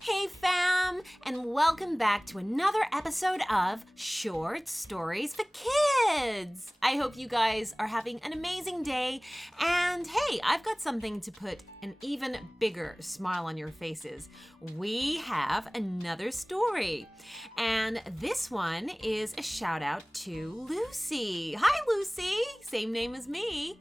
Hey, fam, and welcome back to another episode of Short Stories for Kids. I hope you guys are having an amazing day. And hey, I've got something to put an even bigger smile on your faces. We have another story. And this one is a shout out to Lucy. Hi, Lucy. Same name as me.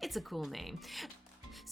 It's a cool name.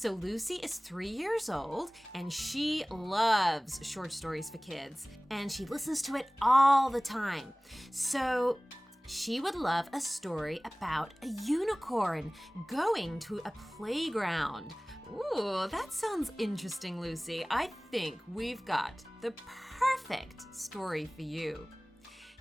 So Lucy is three years old and she loves short stories for kids and she listens to it all the time. So she would love a story about a unicorn going to a playground. Ooh, that sounds interesting, Lucy. I think we've got the perfect story for you.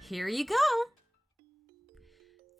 Here you go.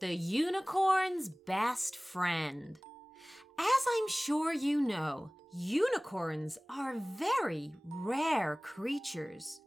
The unicorn's best friend. As I'm sure you know, unicorns are very rare creatures.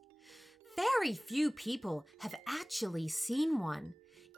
Very few people have actually seen one.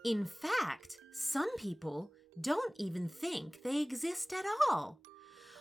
In fact, some people don't even think they exist at all.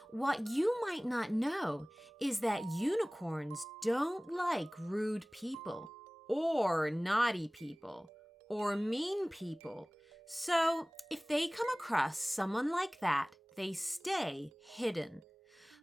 What you might not know is that unicorns don't like rude people, or naughty people, or mean people. So, if they come across someone like that, they stay hidden.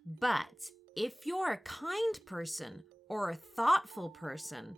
But if you're a kind person, or a thoughtful person,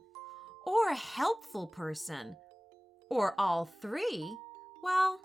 or a helpful person, or all three, well,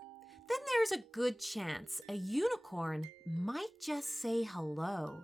then there's a good chance a unicorn might just say hello.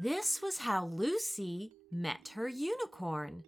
This was how Lucy met her unicorn.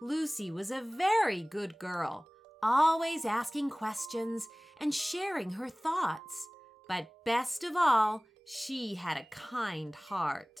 Lucy was a very good girl, always asking questions and sharing her thoughts. But best of all, she had a kind heart.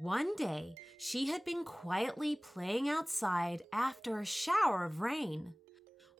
One day, she had been quietly playing outside after a shower of rain.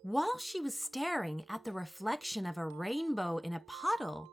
While she was staring at the reflection of a rainbow in a puddle,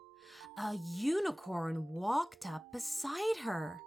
a unicorn walked up beside her.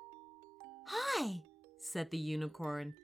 Hi, said the unicorn.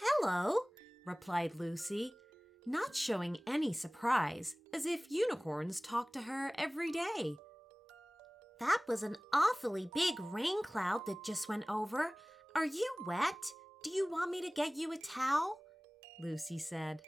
Hello, replied Lucy, not showing any surprise, as if unicorns talked to her every day. That was an awfully big rain cloud that just went over. Are you wet? Do you want me to get you a towel? Lucy said.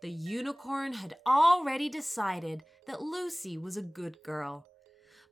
The unicorn had already decided that Lucy was a good girl.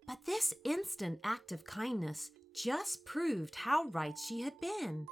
But this instant act of kindness just proved how right she had been.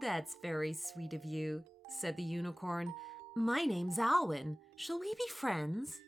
That's very sweet of you, said the unicorn. My name's Alwyn. Shall we be friends?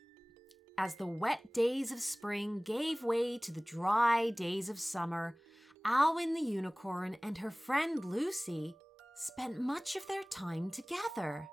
As the wet days of spring gave way to the dry days of summer, Alwyn the unicorn and her friend Lucy spent much of their time together.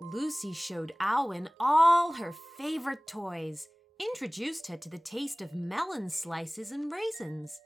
Lucy showed Alwyn all her favorite toys, introduced her to the taste of melon slices and raisins,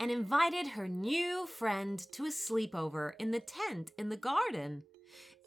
and invited her new friend to a sleepover in the tent in the garden.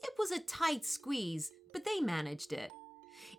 It was a tight squeeze, but they managed it.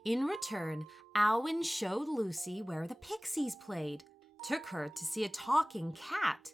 In return, Alwyn showed Lucy where the pixies played, took her to see a talking cat,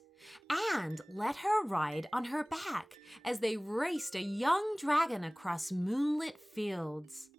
and let her ride on her back as they raced a young dragon across moonlit fields.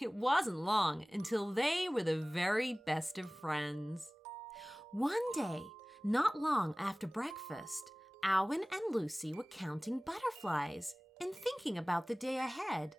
It wasn't long until they were the very best of friends. One day, not long after breakfast, Alwyn and Lucy were counting butterflies and thinking about the day ahead.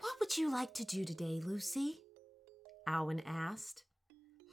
What would you like to do today, Lucy? Alwyn asked.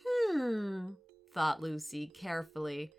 Hmm, thought Lucy carefully.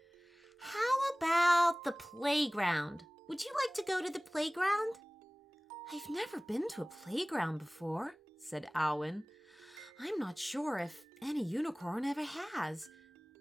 How about the playground? Would you like to go to the playground? I've never been to a playground before, said Alwyn. I'm not sure if any unicorn ever has.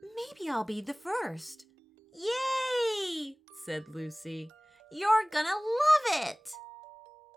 Maybe I'll be the first. Yay! said Lucy. You're gonna love it!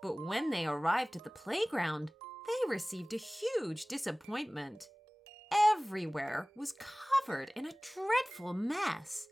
But when they arrived at the playground, they received a huge disappointment. Everywhere was covered in a dreadful mess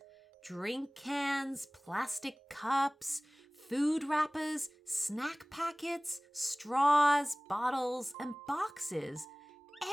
drink cans, plastic cups, food wrappers, snack packets, straws, bottles, and boxes.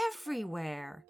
Everywhere.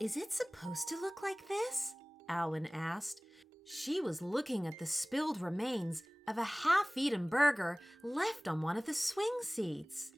Is it supposed to look like this? Alwyn asked. She was looking at the spilled remains of a half eaten burger left on one of the swing seats.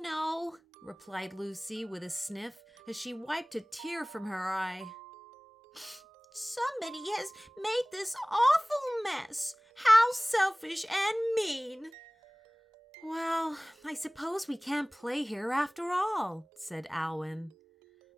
No, replied Lucy with a sniff as she wiped a tear from her eye. Somebody has made this awful mess, How selfish and mean! Well, I suppose we can't play here after all, said Alwyn.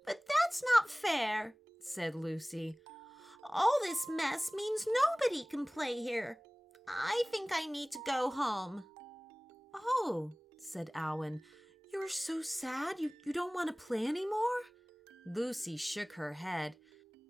But that's not fair, said Lucy. All this mess means nobody can play here. I think I need to go home. Oh, said Alwyn, you're so sad you, you don't want to play anymore? Lucy shook her head.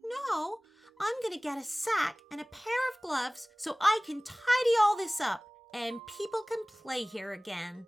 No, I'm going to get a sack and a pair of gloves so I can tidy all this up and people can play here again.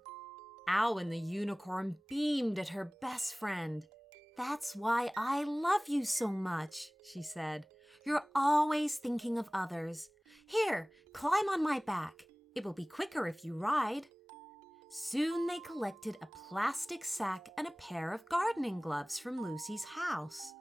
Alwyn the unicorn beamed at her best friend. That's why I love you so much, she said. You're always thinking of others. Here, climb on my back. It will be quicker if you ride. Soon they collected a plastic sack and a pair of gardening gloves from Lucy's house.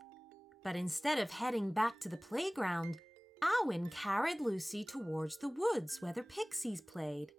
But instead of heading back to the playground, Alwyn carried Lucy towards the woods where the pixies played.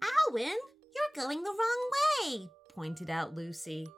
Alwyn, you're going the wrong way, pointed out Lucy.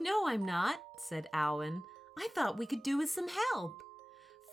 No, I'm not, said Alwyn. I thought we could do with some help.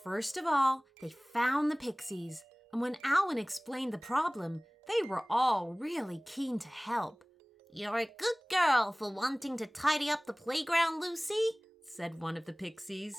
First of all, they found the pixies, and when Alwyn explained the problem, they were all really keen to help. You're a good girl for wanting to tidy up the playground, Lucy, said one of the pixies.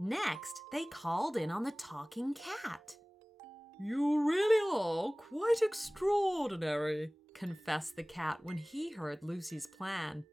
Next, they called in on the talking cat. You really are quite extraordinary, confessed the cat when he heard Lucy's plan.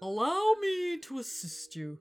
Allow me to assist you.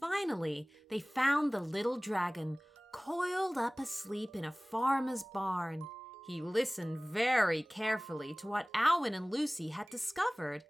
Finally, they found the little dragon coiled up asleep in a farmer's barn. He listened very carefully to what Alwyn and Lucy had discovered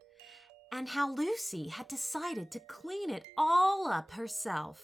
and how Lucy had decided to clean it all up herself.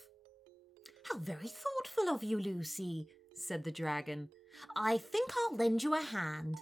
How very thoughtful of you, Lucy, said the dragon. I think I'll lend you a hand.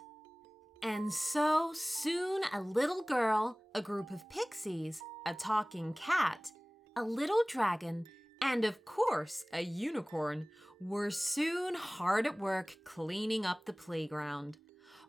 And so soon a little girl, a group of pixies, a talking cat, a little dragon, and of course a unicorn were soon hard at work cleaning up the playground.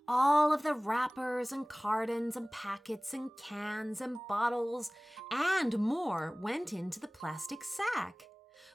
All of the wrappers and cartons and packets and cans and bottles and more went into the plastic sack.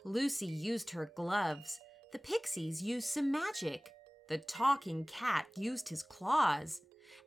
Lucy used her gloves. The pixies used some magic. The talking cat used his claws.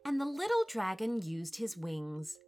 And the little dragon used his wings.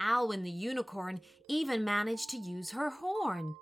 Alwyn the unicorn even managed to use her horn.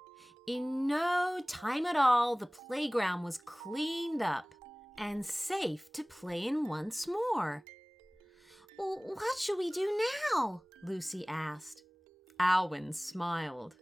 In no time at all, the playground was cleaned up and safe to play in once more. What should we do now? Lucy asked. Alwyn smiled.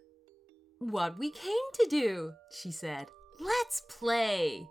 What we came to do, she said. Let's play.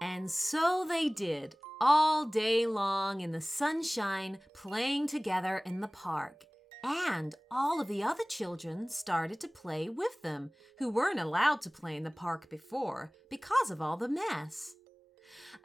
And so they did, all day long in the sunshine, playing together in the park. And all of the other children started to play with them, who weren't allowed to play in the park before because of all the mess.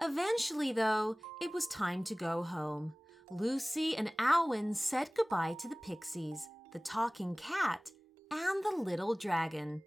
Eventually, though, it was time to go home. Lucy and Alwyn said goodbye to the pixies, the talking cat, and the little dragon.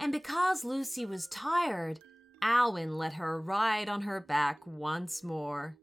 And because Lucy was tired, Alwyn let her ride on her back once more.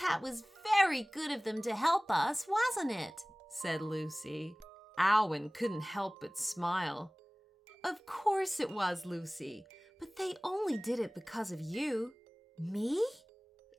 That was very good of them to help us, wasn't it? Said Lucy. Alwyn couldn't help but smile. Of course it was, Lucy, but they only did it because of you. Me?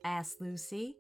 asked Lucy.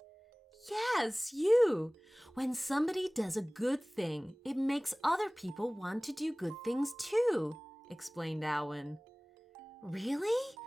Yes, you. When somebody does a good thing, it makes other people want to do good things too, explained Alwyn. Really?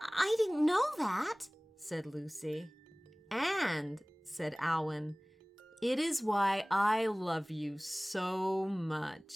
I didn't know that, said Lucy. And, said Alwyn, it is why I love you so much.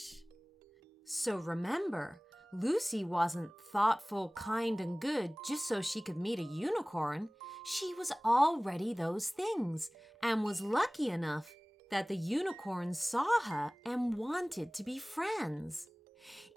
So remember, Lucy wasn't thoughtful, kind, and good just so she could meet a unicorn. She was already those things and was lucky enough that the unicorn saw her and wanted to be friends.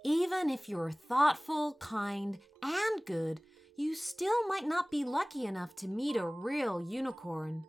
Even if you're thoughtful, kind, and good, you still might not be lucky enough to meet a real unicorn.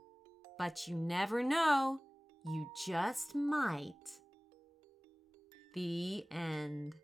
But you never know. You just might. The end.